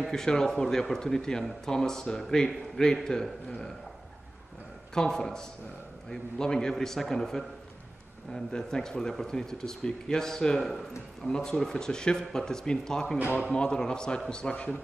thank you, Cheryl, for the opportunity, and Thomas, uh, great, great uh, uh, conference. I am loving every second of it, and thanks for the opportunity to speak. Yes, I'm not sure if it's a shift, but it's been talking about modern and offsite construction.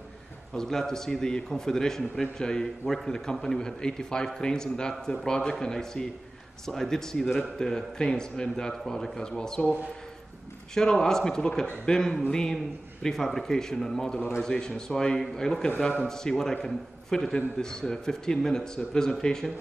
I was glad to see the Confederation Bridge. I worked with a company. We had 85 cranes in that uh, project, and I see, so I did see the red uh, cranes in that project as well. So Cheryl asked me to look at BIM, lean, prefabrication, and modularization. So I, I look at that and see what I can fit it in this uh, 15 minutes uh, presentation.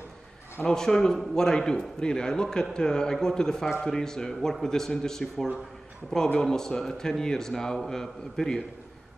And I'll show you what I do, really. I look at, uh, I go to the factories, uh, work with this industry for probably almost 10 years now, period.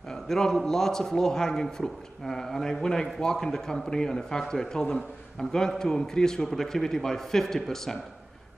Uh, there are lots of low-hanging fruit. Uh, and I, when I walk in the company and the factory, I tell them, I'm going to increase your productivity by 50%.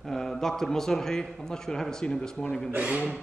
Uh, Dr. Mazarhi, I'm not sure, I haven't seen him this morning in the room.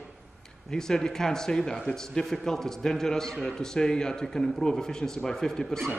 He said you can't say that. It's difficult, it's dangerous uh, to say that you can improve efficiency by 50%.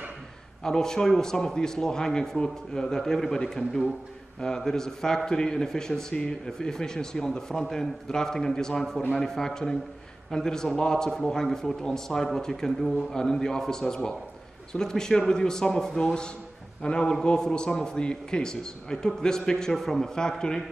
And I'll show you some of these low-hanging fruit uh, that everybody can do. Uh, there is a factory inefficiency, efficiency on the front end, drafting and design for manufacturing, and there is a lot of low-hanging fruit on site what you can do and in the office as well. So let me share with you some of those and I will go through some of the cases. I took this picture from a factory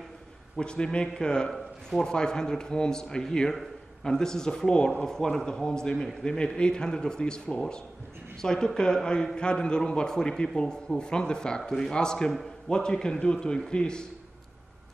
which they make uh, four or 500 homes a year and this is a floor of one of the homes they make. They made 800 of these floors. So I took, a, I had in the room about 40 people who from the factory, asked him what you can do to increase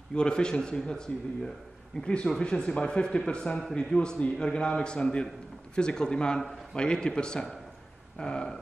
your efficiency. Let's see the, uh, increase your efficiency by 50%, reduce the ergonomics and the physical demand by 80%. Uh,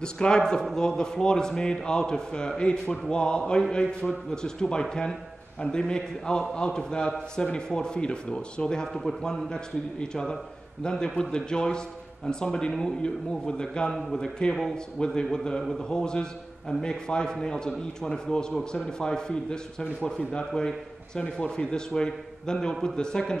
describe the, the, the, floor is made out of uh, 8 foot wall, 8 foot, which is 2 by 10, and they make out, out of that 74 feet of those. So they have to put one next to each other, and then they put the joist, and somebody move, move with the gun, with the cables, with the, with the, with the hoses, and make five nails on each one of those, go 75 feet this, 74 feet that way, 74 feet this way. Then they will put the second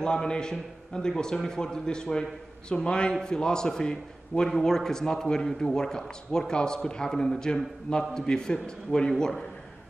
lamination and they go 74 this way. So my philosophy, where you work is not where you do workouts. Workouts could happen in the gym, not to be fit where you work.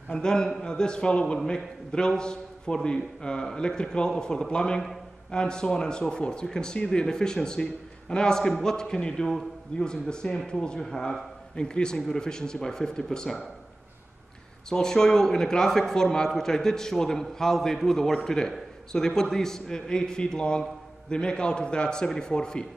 And then uh, this fellow will make drills for the uh, electrical or for the plumbing and so on and so forth. You can see the inefficiency. And I ask him, what can you do using the same tools you have, increasing your efficiency by 50%? So I'll show you in a graphic format, which I did show them how they do the work today. So they put these uh, eight feet long, they make out of that 74 feet.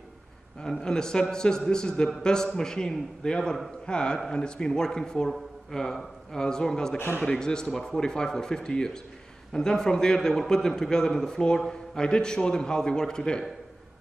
And, and it says this is the best machine they ever had, and it's been working for uh, as long as the company exists, about 45 or 50 years. And then from there, they will put them together in the floor. I did show them how they work today.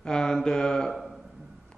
And uh,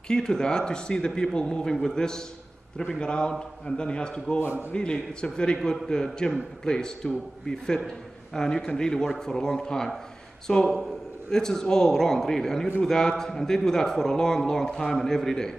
key to that, you see the people moving with this tripping around, and then he has to go. And really, it's a very good uh, gym place to be fit, and you can really work for a long time. So it is all wrong, really. And you do that, and they do that for a long, long time and every day.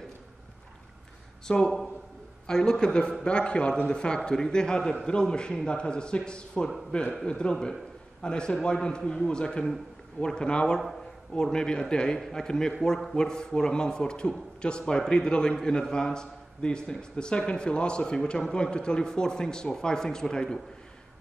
So I look at the backyard in the factory. They had a drill machine that has a six-foot bit, a drill bit, and I said, why don't we use? I can work an hour or maybe a day. I can make work worth for a month or two just by pre-drilling in advance these things. The second philosophy, which I'm going to tell you four things or five things what I do.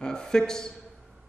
Uh, fix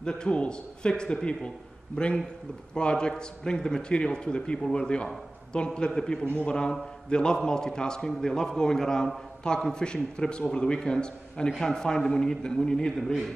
the tools, fix the people, bring the projects, bring the material to the people where they are. Don't let the people move around. They love multitasking. They love going around, talking fishing trips over the weekends, and you can't find them when you need them, when you need them really.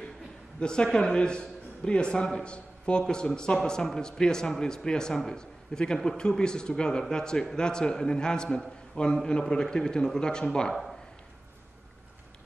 The second is pre-assemblies. Focus on sub-assemblies, pre-assemblies, pre-assemblies. If you can put two pieces together, that's, a, that's a, an enhancement on you know, productivity in a production line.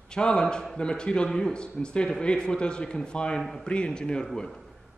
Challenge the material you use. Instead of eight footers, you can find a pre-engineered wood,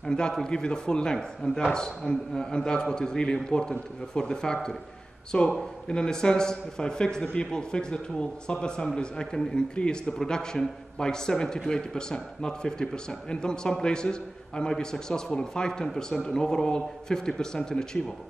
and that will give you the full length, and that's, and, uh, and that's what is really important uh, for the factory. So, in a sense, if I fix the people, fix the tool, sub-assemblies, I can increase the production by 70 to 80%, not 50%. In some places, I might be successful in 5, 10%, and overall 50% in achievable.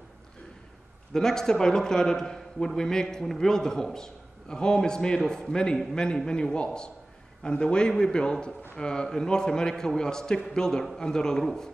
The next step I looked at it when we make, when we build the homes. A home is made of many, many, many walls. And the way we build, uh, in North America, we are stick builder under a roof.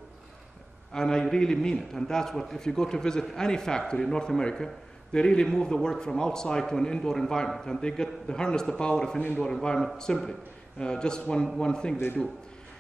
And I really mean it. And that's what, if you go to visit any factory in North America, they really move the work from outside to an indoor environment. And they get, they harness the power of an indoor environment simply. Uh, just one, one thing they do.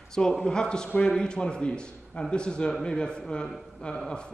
So you have to square each one of these and this is a, maybe a, a, a,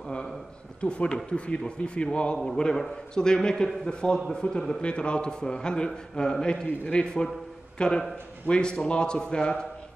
a, two foot or two feet or three feet wall or whatever. So they make it the, fault, the footer, the plater out of 100, uh, 80, an 8 foot, cut it, waste a lot of that.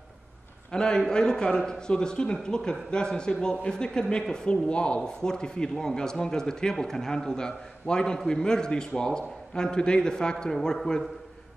And I, I look at it, so the student look at that and said, well, if they can make a full wall of 40 feet long, as long as the table can handle that, why don't we merge these walls? And today the factory I work with,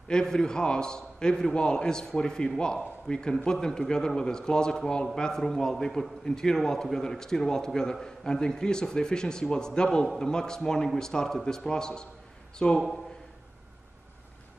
every house, every wall is 40 feet wall. We can put them together, whether it's closet wall, bathroom wall, they put interior wall together, exterior wall together, and the increase of the efficiency was double the next morning we started this process. So,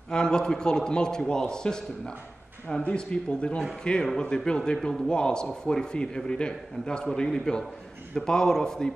and what we call it multi-wall system now. And these people, they don't care what they build. They build walls of 40 feet every day, and that's what they really build. The power of the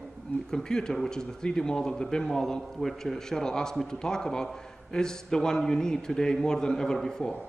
computer, which is the 3D model, the BIM model, which uh, Cheryl asked me to talk about, is the one you need today more than ever before.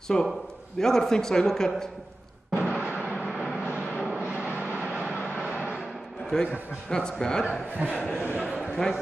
So the other things I look at. Okay, that's bad. Okay,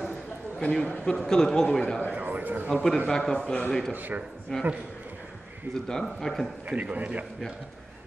can you put, kill it all the way down? I'll put it back up uh, later. Sure. Yeah. Is it done? I can. can you go ahead, yeah. Yeah.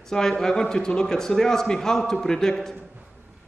So I, I want you to look at. So they asked me how to predict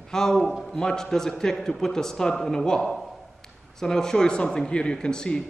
how much does it take to put a stud in a wall. So I'll show you something here. You can see,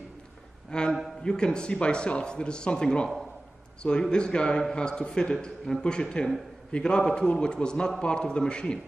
and you can see by self there is something wrong. So he- this guy has to fit it and push it in. He grabbed a tool which was not part of the machine.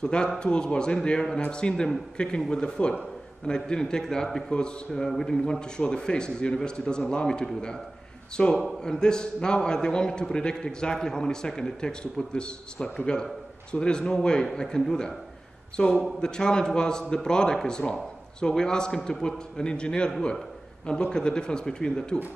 So that tool was in there, and I've seen them kicking with the foot. And I didn't take that because uh, we didn't want to show the faces. The university doesn't allow me to do that. So, and this, now I, they want me to predict exactly how many seconds it takes to put this stud together. So there is no way I can do that. So the challenge was the product is wrong. So we asked him to put an engineer do it and look at the difference between the two.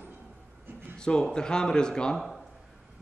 So the hammer is gone.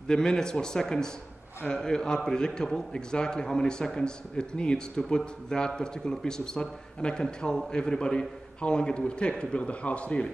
The minutes or seconds uh, are predictable, exactly how many seconds it needs to put that particular piece of stud, and I can tell everybody how long it will take to build a house really.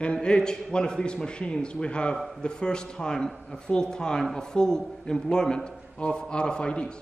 In each one of these machines, we have the first time, a full time, a full employment of RFIDs.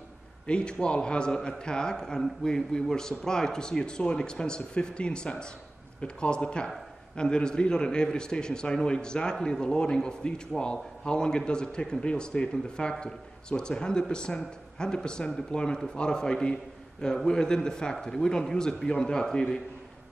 Each wall has a, a tag, and we, we were surprised to see it so inexpensive 15 cents. It cost the tag. And there is reader in every station, so I know exactly the loading of each wall, how long it does it take in real estate in the factory. So it's a 100%, 100% deployment of RFID uh, within the factory. We don't use it beyond that, really,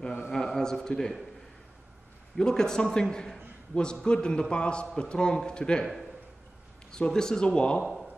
uh, as of today. You look at something was good in the past but wrong today. So this is a wall,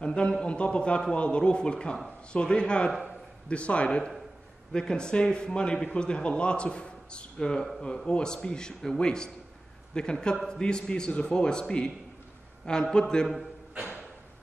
and then on top of that wall, the roof will come. So they had decided they can save money because they have a lots of uh, uh, OSB uh, waste. They can cut these pieces of OSB and put them,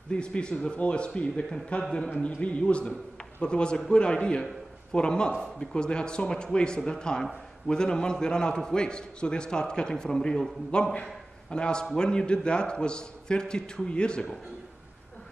these pieces of OSB, they can cut them and reuse them. But it was a good idea for a month because they had so much waste at that time. Within a month, they ran out of waste, so they start cutting from real lumber. And I asked, when you did that was 32 years ago.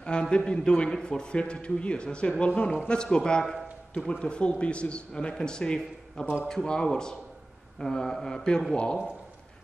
And they've been doing it for 32 years. I said, well, no, no, let's go back to put the full pieces, and I can save about two hours Uh, uh, per wall.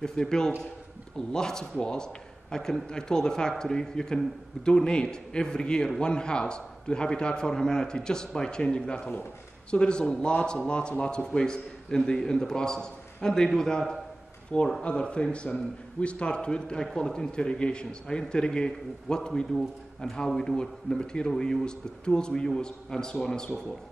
If they build lots of walls, I, can, I told the factory, you can donate every year one house to Habitat for Humanity just by changing that alone. So there is a lots and lots and lots of waste in the, in the process. And they do that for other things, and we start to, I call it interrogations. I interrogate what we do and how we do it, the material we use, the tools we use, and so on and so forth.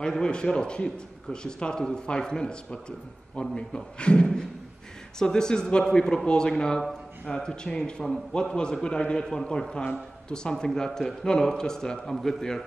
By the way, Cheryl cheated because she started with five minutes, but uh, on me, no. so this is what we're proposing now uh, to change from what was a good idea at one point in time to something that, uh, no, no, just uh, I'm good there.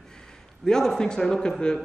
the other things I look at the,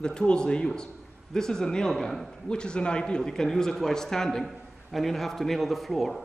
the tools they use. This is a nail gun, which is an ideal. You can use it while standing, and you don't have to nail the floor.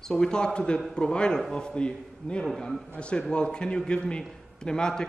So we talked to the provider of the nail gun. I said, well, can you give me pneumatic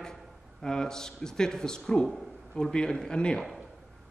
uh, instead of a screw, will be a, a nail.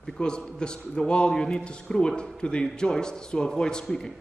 Because the, the wall, you need to screw it to the joist to avoid squeaking.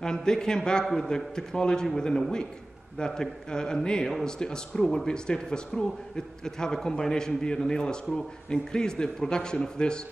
And they came back with the technology within a week that a, a nail, a screw will be instead of a screw, it, it have a combination be a nail, a screw, increase the production of this.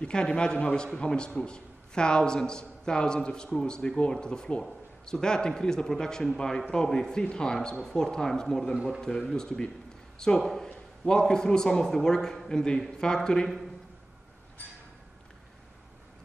You can't imagine how, how many screws. Thousands, thousands of screws, they go into the floor. So that increased the production by probably three times or four times more than what uh, used to be. So walk you through some of the work in the factory.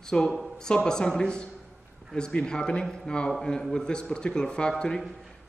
So sub-assemblies has been happening now uh, with this particular factory.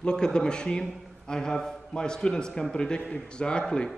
Look at the machine. I have my students can predict exactly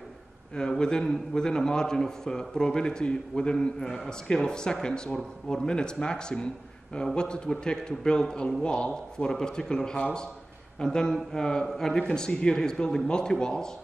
uh, within within a margin of uh, probability within uh, a scale of seconds or, or minutes maximum uh, what it would take to build a wall for a particular house and then uh, and you can see here he's building multi walls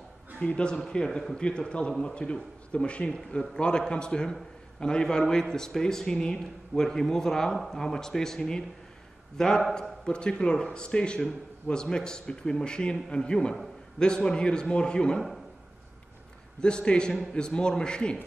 he doesn't care the computer tells him what to do the machine the product comes to him and I evaluate the space he need where he move around how much space he need that particular station was mixed between machine and human. This one here is more human. This station is more machine.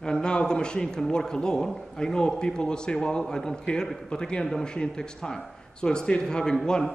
And now the machine can work alone. I know people will say, well, I don't care, but again, the machine takes time. So instead of having one,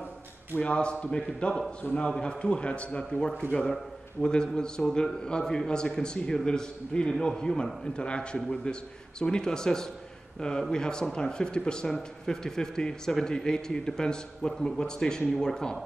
we asked to make it double. So now they have two heads that they work together. With this, with, so the, as you can see here, there is really no human interaction with this. So we need to assess uh, we have sometimes 50%, 50 50, 70 80, depends what, what station you work on.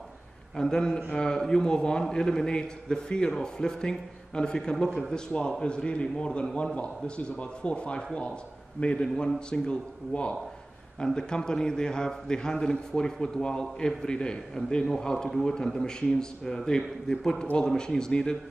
And then uh, you move on, eliminate the fear of lifting. And if you can look at this wall, is really more than one wall. This is about four or five walls made in one single wall. And the company, they have, they're handling 40 foot wall every day. And they know how to do it, and the machines, uh, they, they put all the machines needed.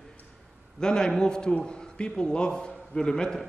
Then I move to people love volumetric.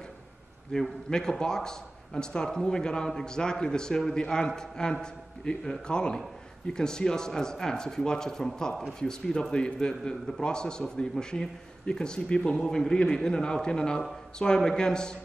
They make a box, and start moving around exactly the same with the ant, ant uh, colony. You can see us as ants if you watch it from top. If you speed up the, the, the, the, process of the machine, you can see people moving really in and out, in and out. So I'm against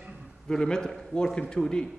volumetric, work in 2D.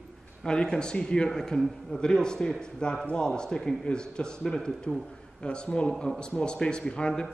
And you can see here, can, uh, the real estate that wall is taking is just limited to a small, uh, a small space behind them.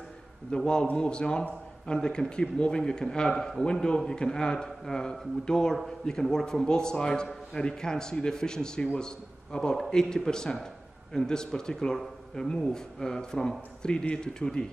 The wall moves on and they can keep moving. You can add a window, you can add a door, you can work from both sides, and you can see the efficiency was about 80% in this particular uh, move uh, from 3D to 2D.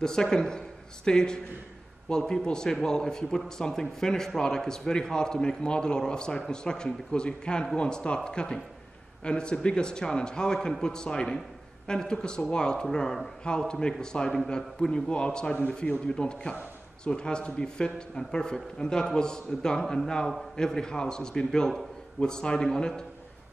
The second stage, well, people said, well, if you put something finished product, it's very hard to make modular or off-site construction because you can't go and start cutting. And it's the biggest challenge, how I can put siding, and it took us a while to learn how to make the siding that when you go outside in the field, you don't cut. So it has to be fit and perfect. And that was done, and now every house has been built with siding on it.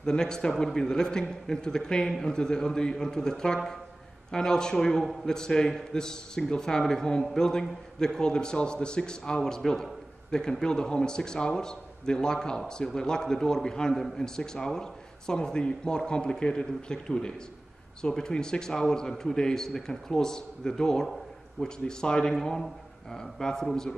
The next step will be the lifting into the crane, onto the, on the, onto the truck. And I'll show you, let's say, this single family home building. They call themselves the six hours building. They can build a home in six hours. They lock out, so they lock the door behind them in six hours. Some of the more complicated will take two days. So between six hours and two days, they can close the door, which the siding on, uh, bathrooms are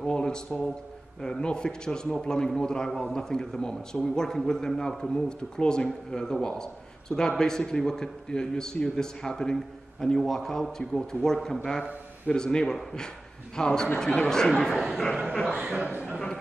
all installed, uh, no fixtures, no plumbing, no drywall, nothing at the moment. So we're working with them now to move to closing uh, the walls. So that basically, what could, uh, you see this happening, and you walk out, you go to work, come back, there is a neighbor house which you never seen before.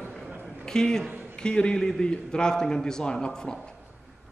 key, key really the drafting and design up front.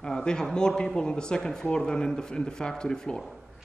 Uh, they have more people on the second floor than in the, in the factory floor.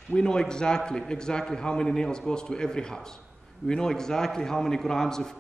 We know exactly, exactly how many nails goes to every house. We know exactly how many grams of,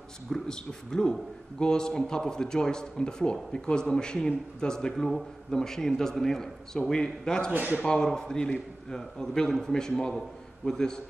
of glue goes on top of the joist on the floor because the machine does the glue, the machine does the nailing. So we, that's what the power of the really, uh, of the building information model with this.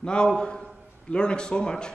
Now, learning so much,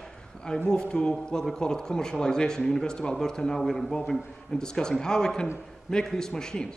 I moved to what we call it commercialization. University of Alberta now we're involving in discussing how I can make these machines.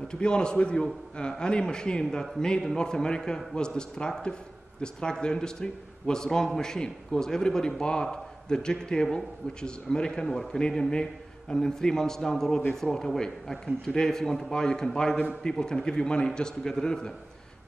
Uh, to be honest with you, uh, any machine that made in North America was destructive, distract the industry, was wrong machine because everybody bought the jig table, which is American or Canadian made, and in three months down the road they throw it away. I can today, if you want to buy, you can buy them. People can give you money just to get rid of them.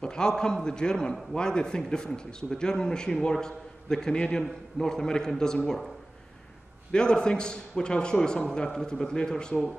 But how come the German? Why they think differently? So the German machine works, the Canadian, North American doesn't work. The other things, which I'll show you some of that a little bit later. So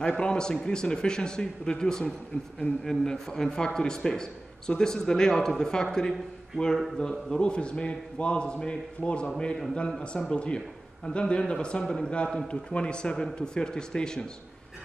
I promise increase in efficiency, reduce in, in, in, in, factory space. So this is the layout of the factory where the, the roof is made, walls is made, floors are made, and then assembled here. And then they end up assembling that into 27 to 30 stations.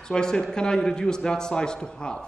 So I said, can I reduce that size to half?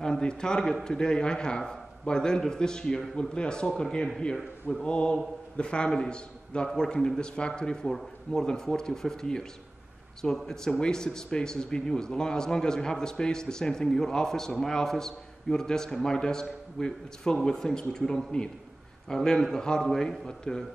And the target today I have, by the end of this year, will play a soccer game here with all the families that working in this factory for more than 40 or 50 years. So it's a wasted space is being used. As long as you have the space, the same thing, your office or my office, your desk and my desk, we, it's filled with things which we don't need. I learned the hard way, but uh,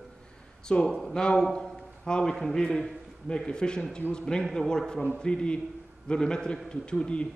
so now how we can really make efficient use, bring the work from 3D volumetric to 2D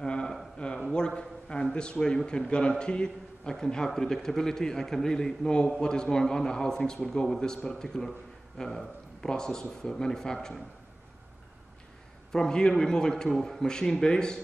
uh, uh, work, and this way you can guarantee I can have predictability. I can really know what is going on and how things will go with this particular uh, process of uh, manufacturing. From here, we're moving to machine base.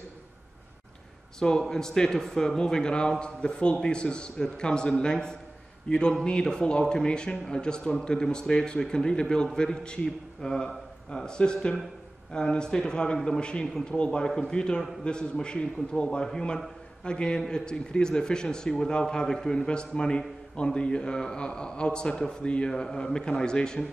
So instead of uh, moving around the full pieces, it comes in length. You don't need a full automation. I just want to demonstrate so you can really build very cheap uh, uh, system. And instead of having the machine controlled by a computer, this is machine controlled by a human. Again, it increases the efficiency without having to invest money on the uh, uh, outset of the uh, mechanization.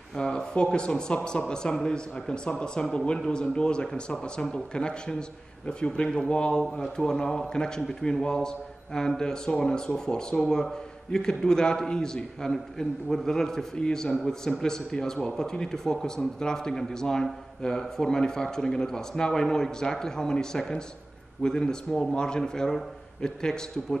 Focus on sub sub assemblies. I can sub assemble windows and doors. I can sub assemble connections. If you bring a wall uh, to a connection between walls, and uh, so on and so forth. So uh, you could do that easy and in, with relative ease and with simplicity as well. But you need to focus on drafting and design uh, for manufacturing in advance. Now I know exactly how many seconds within the small margin of error it takes to put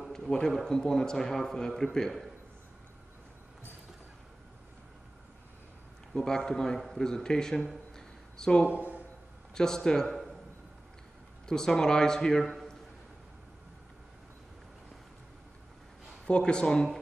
whatever components I have uh, prepared. Go back to my presentation. So just uh, to summarize here, focus on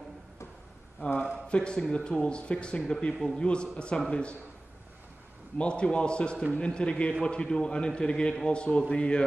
uh, fixing the tools, fixing the people, use assemblies, multi-wall system, interrogate what you do, and interrogate also the,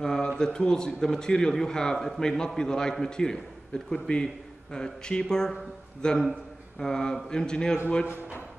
uh, uh, the tools, the material you have. It may not be the right material. It could be uh, cheaper than uh, engineered wood,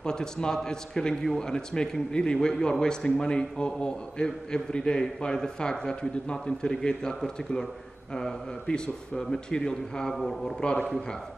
but it's not, it's killing you and it's making really, you are wasting money or, or every day by the fact that you did not interrogate that particular uh, uh, piece of uh, material you have or, or product you have.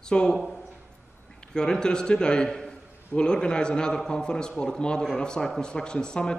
So, if you are interested, I will organize another conference called Modular Offsite Construction Summit.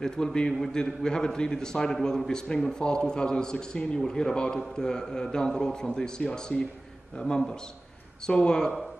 It will be, we, did, we haven't really decided whether it will be spring or fall 2016. You will hear about it uh, uh, down the road from the CRC uh, members. So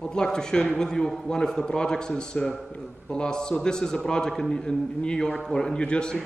I'd like to share with you one of the projects is uh, the last. So this is a project in, in, New York or in New Jersey,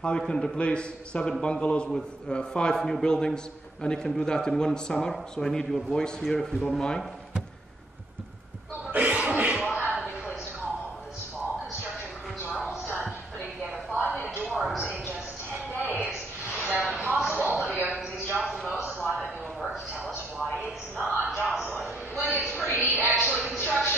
how you can replace seven bungalows with uh, five new buildings, and you can do that in one summer. So I need your voice here if you don't mind.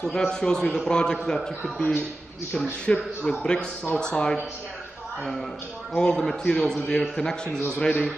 So that shows you the project that you could be, you can ship with bricks outside. Uh, all the materials in there, connections is ready.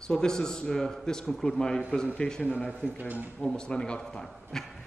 So this is uh, this conclude my presentation, and I think I'm almost running out of time.